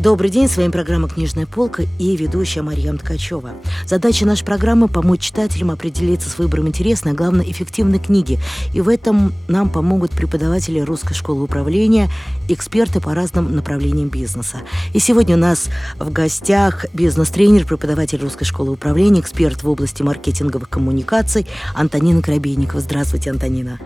Добрый день, с вами программа «Книжная полка» и ведущая Марьям Ткачева. Задача нашей программы – помочь читателям определиться с выбором интересной, а главное, эффективной книги. И в этом нам помогут преподаватели Русской школы управления, эксперты по разным направлениям бизнеса. И сегодня у нас в гостях бизнес-тренер, преподаватель Русской школы управления, эксперт в области маркетинговых коммуникаций Антонина Крабейникова. Здравствуйте, Антонина.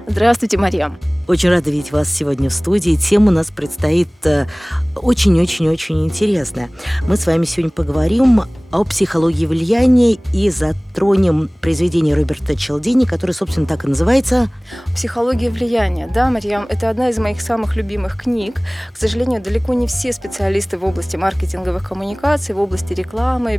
Здравствуйте, Марьям. Очень рада видеть вас сегодня в студии. Тема у нас предстоит э, очень-очень-очень интересная. Мы с вами сегодня поговорим о психологии влияния и затронем произведение Роберта Челдини, которое, собственно, так и называется. «Психология влияния». Да, Марьям, это одна из моих самых любимых книг. К сожалению, далеко не все специалисты в области маркетинговых коммуникаций, в области рекламы,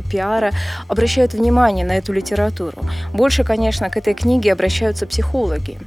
пиара обращают внимание на эту литературу. Больше, конечно, к этой книге обращаются психологи.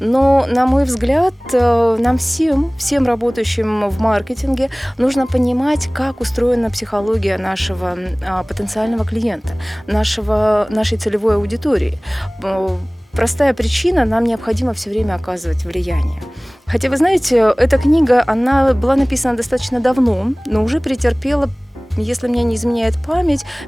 Но, на мой взгляд, э, нам всем, всем работающим в маркетинге, нужно понимать, как устроена психология нашего а, потенциального клиента, нашего, нашей целевой аудитории. Э, простая причина, нам необходимо все время оказывать влияние. Хотя, вы знаете, эта книга, она была написана достаточно давно, но уже претерпела если мне не изменяет память,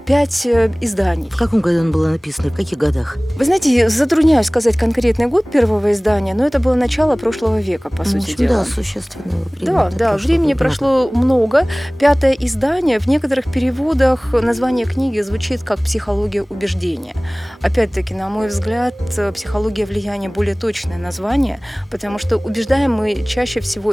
пять э, изданий. В каком году он был написан в каких годах? Вы знаете, затрудняюсь сказать конкретный год первого издания, но это было начало прошлого века, по ну, сути дела. Да, существенно. Да, да, времени много. прошло много. Пятое издание, в некоторых переводах название книги звучит как «Психология убеждения». Опять-таки, на мой взгляд, «Психология влияния» более точное название, потому что убеждаем мы чаще всего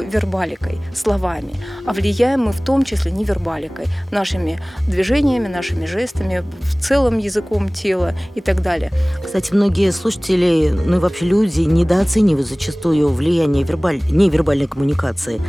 вербаликой, словами, а влияем мы в том числе невербаликой, нашими движениями, нашими жестами, в целом языком тела и так далее. Кстати, многие слушатели, ну и вообще люди недооценивают зачастую влияние вербаль... невербальной коммуникации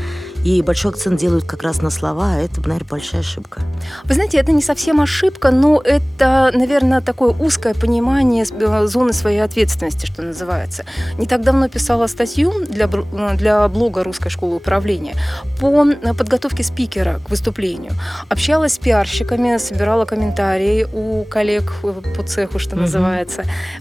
и большой акцент делают как раз на слова, а это, наверное, большая ошибка. Вы знаете, это не совсем ошибка, но это, наверное, такое узкое понимание э, зоны своей ответственности, что называется. Не так давно писала статью для, для блога Русской школы управления по э, подготовке спикера к выступлению. Общалась с пиарщиками, собирала комментарии у коллег по цеху, что mm-hmm. называется.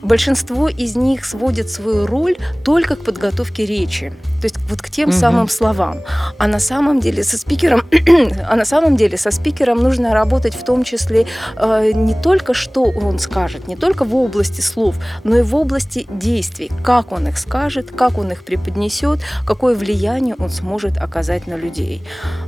Большинство из них сводит свою роль только к подготовке речи, то есть вот к тем mm-hmm. самым словам. А на самом деле со спикером, а на самом деле со спикером нужно работать в том числе э, не только что он скажет, не только в области слов, но и в области действий, как он их скажет, как он их преподнесет, какое влияние он сможет оказать на людей.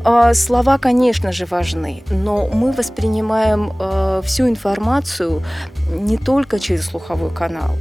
Э, слова, конечно же, важны, но мы воспринимаем э, всю информацию не только через слуховой канал.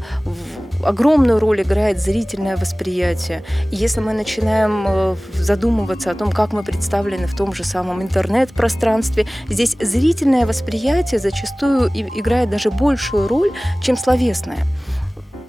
Огромную роль играет зрительное восприятие. Если мы начинаем э, задумываться том, как мы представлены в том же самом интернет-пространстве. Здесь зрительное восприятие зачастую играет даже большую роль, чем словесное.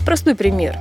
Простой пример.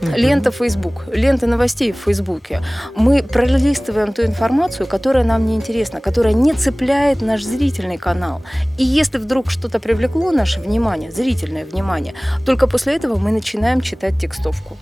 Лента Facebook, лента новостей в Фейсбуке. Мы пролистываем ту информацию, которая нам не интересна, которая не цепляет наш зрительный канал. И если вдруг что-то привлекло наше внимание, зрительное внимание, только после этого мы начинаем читать текстовку.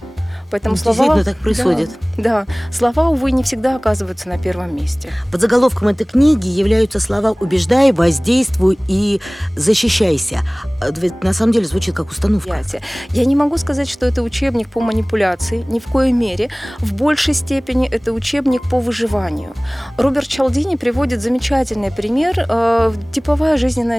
Поэтому слова... так происходит. Да, да, слова, увы, не всегда оказываются на первом месте. Под заголовком этой книги являются слова «убеждай», «воздействуй» и «защищайся». А, ведь на самом деле звучит как установка. Я не могу сказать, что это учебник по манипуляции, ни в коей мере. В большей степени это учебник по выживанию. Роберт Чалдини приводит замечательный пример. Э, типовая жизненная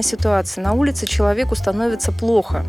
ситуация. На улице человеку становится плохо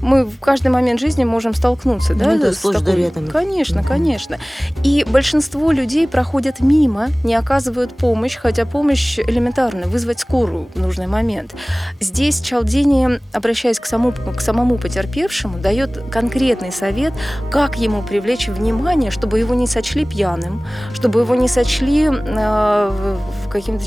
мы в каждый момент жизни можем столкнуться. Ну, да, да, с такой... рядом. Конечно, угу. конечно. И большинство людей проходят мимо, не оказывают помощь, хотя помощь элементарная, вызвать скорую в нужный момент. Здесь Чалдини, обращаясь к самому, к самому потерпевшему, дает конкретный совет, как ему привлечь внимание, чтобы его не сочли пьяным, чтобы его не сочли э, каким-то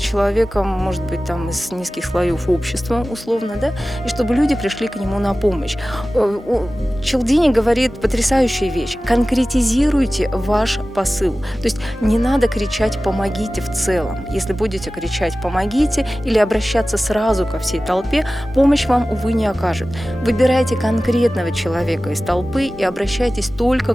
человеком, может быть, там из низких слоев общества, условно, да, и чтобы люди пришли к нему на помощь. Э, Челдини говорит потрясающую вещь. Конкретизируйте ваш посыл. То есть не надо кричать «помогите» в целом. Если будете кричать «помогите» или обращаться сразу ко всей толпе, помощь вам, увы, не окажет. Выбирайте конкретного человека из толпы и обращайтесь только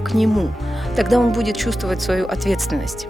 к нему. Тогда он будет чувствовать свою ответственность.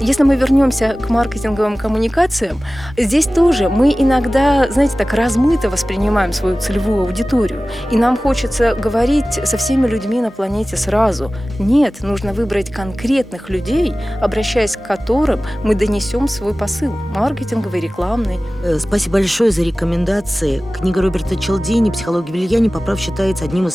Если мы вернемся к маркетинговым коммуникациям, здесь тоже мы иногда, знаете, так размыто воспринимаем свою целевую аудиторию. И нам хочется говорить со всеми людьми на планете сразу. Нет, нужно выбрать конкретных людей, обращаясь к которым мы донесем свой посыл, маркетинговый, рекламный. Э, спасибо большое за рекомендации. Книга Роберта Челдини «Психология влияния» поправ считается одним из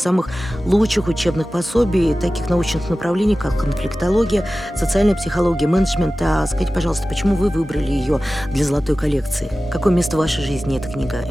самых лучших учебных пособий таких научных направлений, как конфликтология, социальная психология, менеджмент. А скажите, пожалуйста, почему вы выбрали ее для золотой коллекции? Какое место в вашей жизни эта книга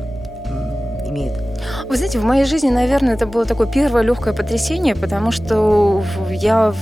имеет? Вы знаете, в моей жизни, наверное, это было такое первое легкое потрясение, потому что я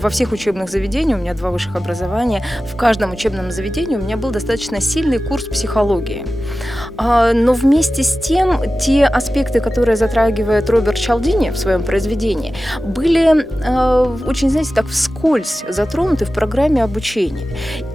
во всех учебных заведениях, у меня два высших образования, в каждом учебном заведении у меня был достаточно сильный курс психологии. А, но вместе с тем, те аспекты, которые затрагивает Роберт Чалдини в своем произведении, были а, очень, знаете, так вскользь затронуты в программе обучения.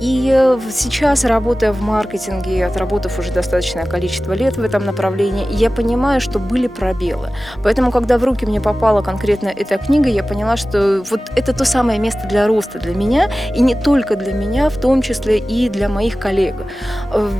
И э, сейчас, работая в маркетинге, отработав уже достаточное количество лет в этом направлении, я понимаю, что были пробелы. Поэтому, когда в руки мне попала конкретно эта книга, я поняла, что вот это то самое место для роста для меня, и не только для меня, в том числе и для моих коллег.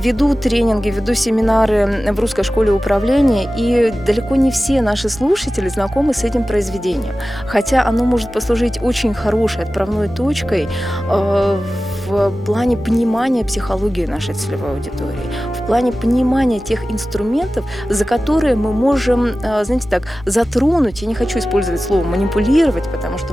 Веду тренинги, веду семинары в русской школе управления, и далеко не все наши слушатели знакомы с этим произведением. Хотя оно может послужить очень хорошей отправной точкой э, в плане понимания психологии нашей целевой аудитории, в плане понимания тех инструментов, за которые мы можем, э, знаете так, затронуть, я не хочу использовать слово манипулировать, потому что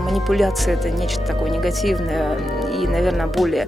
манипуляция это нечто такое негативное и, наверное, более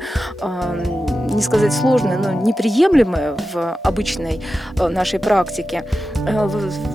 не сказать сложное, но неприемлемое в обычной э, нашей практике. Э,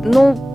но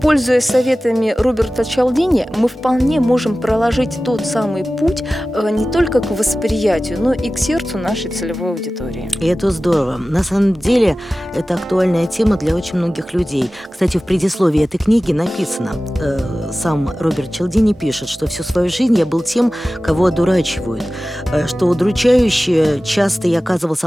Пользуясь советами Роберта Чалдини, мы вполне можем проложить тот самый путь э, не только к восприятию, но и к сердцу нашей целевой аудитории. И это здорово. На самом деле, это актуальная тема для очень многих людей. Кстати, в предисловии этой книги написано, э, сам Роберт Челдини пишет, что всю свою жизнь я был тем, кого одурачивают, э, что удручающе часто я оказывался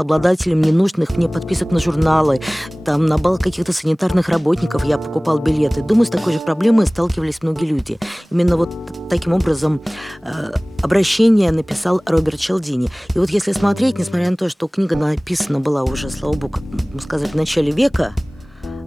обладателем ненужных мне подписок на журналы, там на бал каких-то санитарных работников я покупал билеты. Думаю, с такой же проблемой сталкивались многие люди. Именно вот таким образом э, обращение написал Роберт Челдини. И вот если смотреть, несмотря на то, что книга написана была уже, слава богу, как сказать, в начале века,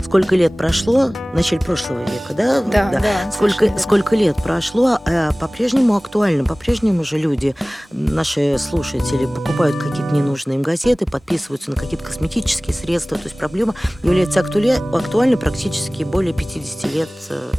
сколько лет прошло, начале прошлого века, да? Да, да. да сколько, сколько лет прошло, а по-прежнему актуально, по-прежнему же люди, наши слушатели, покупают какие-то ненужные им газеты, подписываются на какие-то косметические средства, то есть проблема является актуальной практически более 50 лет. Э,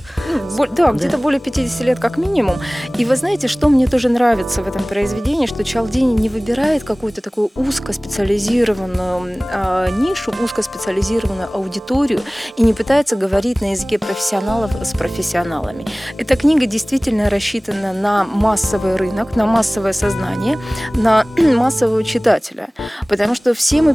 ну, да, да, где-то более 50 лет как минимум. И вы знаете, что мне тоже нравится в этом произведении, что Чалдини не выбирает какую-то такую узкоспециализированную э, нишу, узкоспециализированную аудиторию, и не пытается говорить на языке профессионалов с профессионалами. Эта книга действительно рассчитана на массовый рынок, на массовое сознание, на массового читателя, потому что все мы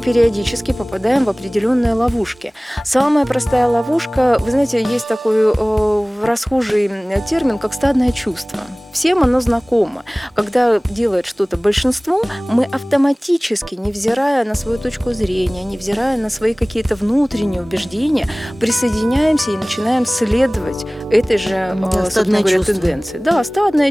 периодически попадаем в определенные ловушки. Самая простая ловушка, вы знаете, есть такой э, расхожий термин, как стадное чувство. Всем оно знакомо. Когда делает что-то большинство, мы автоматически, невзирая на свою точку зрения, невзирая на свои какие-то внутренние убеждения, присоединяемся и начинаем следовать этой же да, э, стадной говоря, тенденции. Да, стадное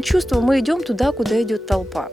чувство, мы идем туда, куда идет толпа.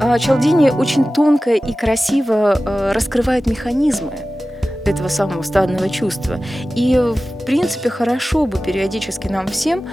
А Чалдини очень тонко и красиво э, раскрывает механизмы этого самого стадного чувства. И, в принципе, хорошо бы периодически нам всем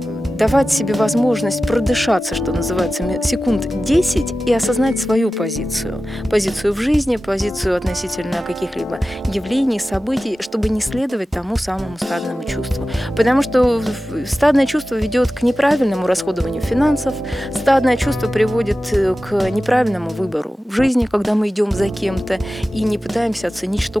давать себе возможность продышаться, что называется, секунд 10 и осознать свою позицию. Позицию в жизни, позицию относительно каких-либо явлений, событий, чтобы не следовать тому самому стадному чувству. Потому что стадное чувство ведет к неправильному расходованию финансов, стадное чувство приводит э, к неправильному выбору в жизни, когда мы идем за кем-то и не пытаемся оценить, что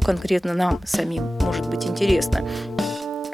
конкретно нам самим может быть интересно.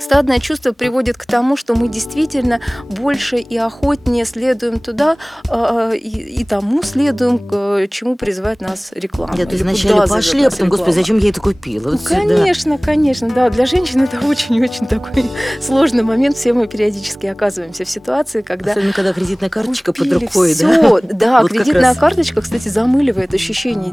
Стадное чувство приводит к тому, что мы действительно больше и охотнее следуем туда э, и, и тому следуем, к чему призывает нас реклама. Да, то есть вначале пошли, а потом, господи, зачем я это купила? Вот ну, конечно, конечно, да. Для женщин это очень-очень такой сложный момент. Все мы периодически оказываемся в ситуации, когда... Особенно, когда кредитная карточка под рукой, все. да? Да, вот кредитная карточка, кстати, замыливает ощущение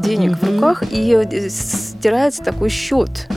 денег в руках и э, стирается такой счет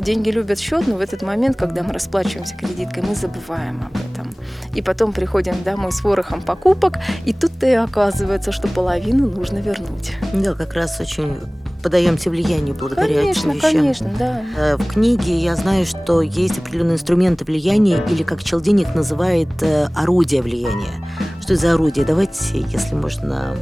Деньги любят счет, но в этот момент, когда мы расплачиваемся кредиткой, мы забываем об этом. И потом приходим домой с ворохом покупок, и тут-то и оказывается, что половину нужно вернуть. Да, как раз очень подаемся влиянию благодаря конечно, этим вещам. Конечно, да. Э, В книге я знаю, что есть определенные инструменты влияния, или как Челдин их называет, э, орудия влияния. Что это за орудие? Давайте, если можно,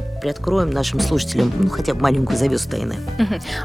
приоткроем нашим слушателям, ну, хотя бы маленькую завесу тайны.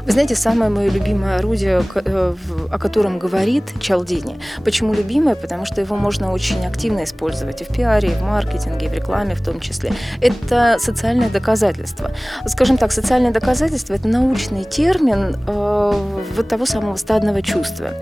Вы знаете, самое мое любимое орудие, э, о котором говорит Чалдини. Почему любимое? Потому что его можно очень активно использовать и в пиаре, и в маркетинге, и в рекламе в том числе. Это социальное доказательство. Скажем так, социальное доказательство – это научный термин э, вот того самого стадного чувства.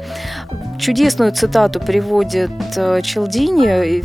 Чудесную цитату приводит э, Челдини, и,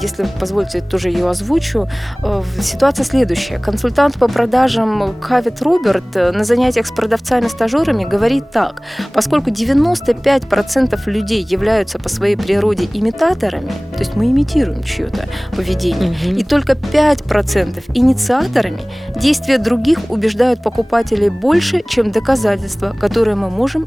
если позволите, тоже ее озвучу. Э, Ситуация следующая. Консультант по продажам Кавит Роберт э, на занятиях с продавцами-стажерами говорит так. Поскольку 95% людей являются по своей природе имитаторами, то есть мы имитируем чье-то поведение, и только 5% инициаторами, действия других убеждают покупателей больше, чем доказательства, которые мы можем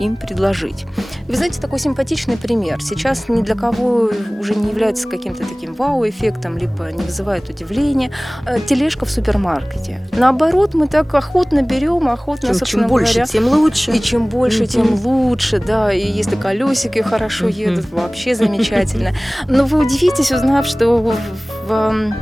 им предложить. Вы знаете, такой симпатичный пример. Сейчас ни для кого уже не является каким-то таким вау-эффектом, либо не вызывает удивления. Э, Тележка в супермаркете. Наоборот, мы так охотно берем, охотно, Чем, собственно чем больше, говоря, тем лучше. и чем больше, Мгм. тем лучше, да. И если колесики хорошо Мгм. едут, вообще замечательно. Но вы удивитесь, узнав, что в, в, м,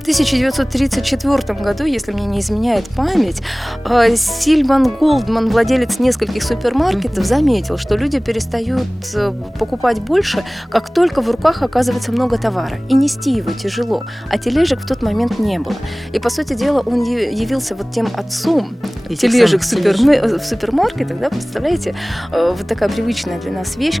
1934 году, если мне не изменяет память, э, Сильван Голдман, владелец нескольких супермаркетов, заметил, что люди перестают э, покупать больше, как только в руках оказывается много товара. И нести его тяжело. А тележек в тот момент не было. И, по сути дела, он явился вот тем отцом Этих тележек в, э, в супермаркетах, да, представляете, вот такая привычная для нас вещь,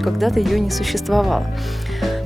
когда-то ее не существовало.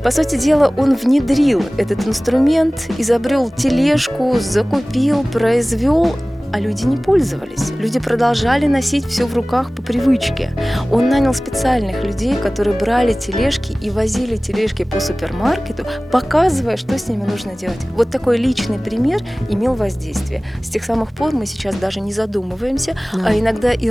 По сути дела, он внедрил этот инструмент, изобрел тележку, закупил, произвел, а люди не пользовались. Люди продолжали носить все в руках по привычке. Он нанял специальных людей, которые брали тележки и возили тележки по супермаркету, показывая, что с ними нужно делать. Вот такой личный пример имел воздействие. С тех самых пор мы сейчас даже не задумываемся, Да. а иногда и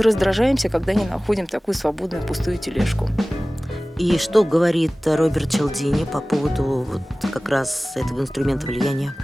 раздражаемся, когда не находим такую свободную пустую тележку. И что говорит Роберт Челдини по поводу вот как раз этого инструмента влияния?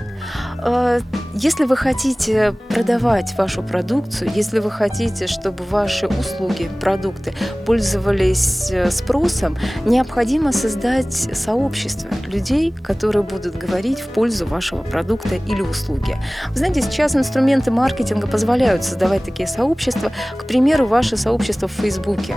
Э, Если вы хотите продавать вашу продукцию, если вы хотите, чтобы ваши услуги, продукты пользовались э, спросом, необходимо создать сообщество людей, которые будут говорить в пользу вашего продукта или услуги. Вы знаете, сейчас инструменты маркетинга позволяют создавать такие сообщества. К примеру, ваше сообщество в Фейсбуке.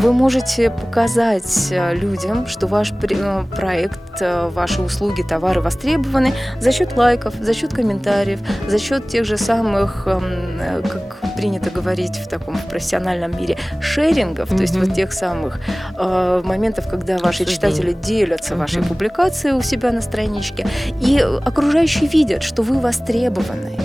Вы можете показать э, людям, что ваш э, проект, э, ваши услуги, товары востребованы за счет лайков, за счет комментариев, за счет тех же самых, эм, как принято говорить в таком в профессиональном мире, шерингов, то есть вот тех самых э, моментов, когда ваши Обсуждений. читатели делятся вашей Мгм. публикацией у себя на страничке, и окружающие видят, что вы востребованы,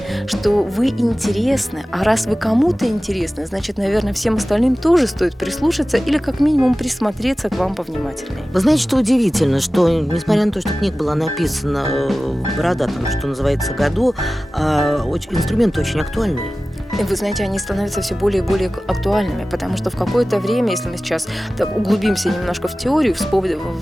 что вы интересны, а раз вы кому-то интересны, значит, наверное, всем остальным тоже стоит прислушаться или как минимум присмотреться к вам повнимательнее. Вы знаете, что удивительно, что несмотря на то, что книга была написана э, в бородатом, что называется, году, а, оч- инструменты очень актуальные. Вы знаете, они становятся все более и более актуальными, потому что в какое-то время, если мы сейчас так углубимся немножко в теорию, вспомним,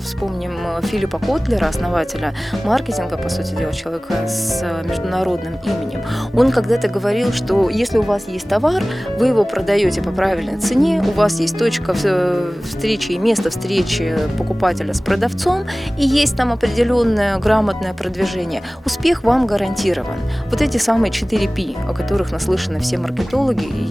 вспомним э, Филиппа Котлера, основателя маркетинга, по сути дела, человека с международным именем, он когда-то говорил, что если у вас есть товар, вы его продаете по правильной цене, у вас есть точка встречи и место встречи покупателя с продавцом, и есть там определенное грамотное продвижение, успех вам гарантирован. Вот эти самые 4 P, о которых наслышаны все маркетологи и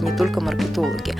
не только маркетологи.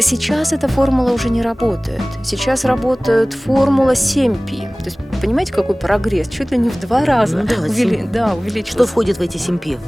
Сейчас эта формула уже не работает. Сейчас работает формула 7P. То есть, понимаете, какой прогресс? Чуть ли не в два раза Ну да, увели- семь. да, Что увеличился. входит в эти семпи?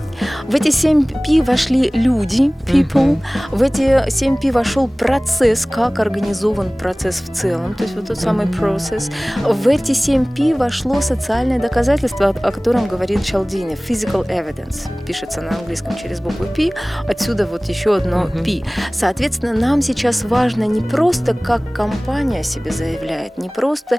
В эти 7P вошли люди, people. В эти 7P вошел процесс, как организован процесс в целом, то есть вот тот самый процесс. В эти 7P вошло социальное доказательство, о котором говорит Чалдини. Physical evidence. Пишется на английском через букву P. Отсюда вот еще одно пи. Соответственно, нам сейчас важно не просто, как компания себе заявляет, не просто,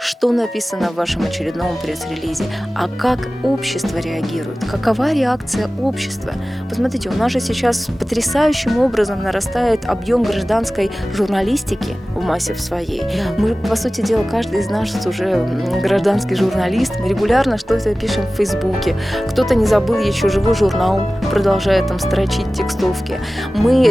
что написано в вашем очередном пресс-релизе, а как общество реагирует, какова реакция общества. Посмотрите, у нас же сейчас потрясающим образом нарастает объем гражданской журналистики в массе в своей. Мы, по сути дела, каждый из нас уже гражданский журналист. Мы регулярно что-то пишем в Фейсбуке. Кто-то не забыл еще живой журнал, продолжает там строчить текстовки. Мы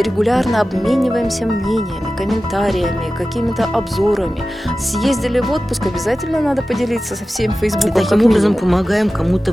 регулярно обмениваемся мнениями, комментариями, какими-то обзорами. Съездили в отпуск, обязательно надо поделиться со всем И Фейсбуком. таким образом помогаем кому-то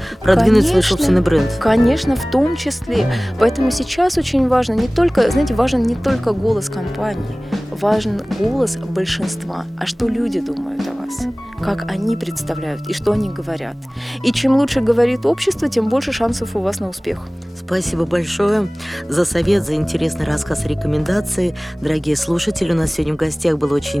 продвинуть свой Конечно. собственный бренд. Конечно, в том числе. Поэтому сейчас очень важно не только, знаете, важен не только голос компании, важен голос большинства. А что люди думают о вас? Как они представляют и что они говорят. И чем лучше говорит общество, тем больше шансов у вас на успех. Спасибо большое за совет, за интересный рассказ и рекомендации. Дорогие слушатели, у нас сегодня в гостях был очень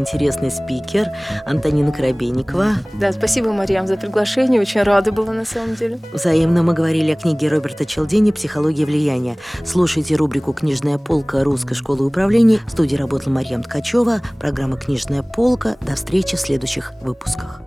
интересный спикер Антонина Коробейникова. Да, спасибо, Марьям, за приглашение. Очень рада была на самом деле. Взаимно мы говорили о книге Роберта Челдини «Психология влияния». Слушайте рубрику «Книжная полка Русской школы управления». В студии работала Марьям Ткачева. Программа «Книжная полка». До встречи в следующих выпусках.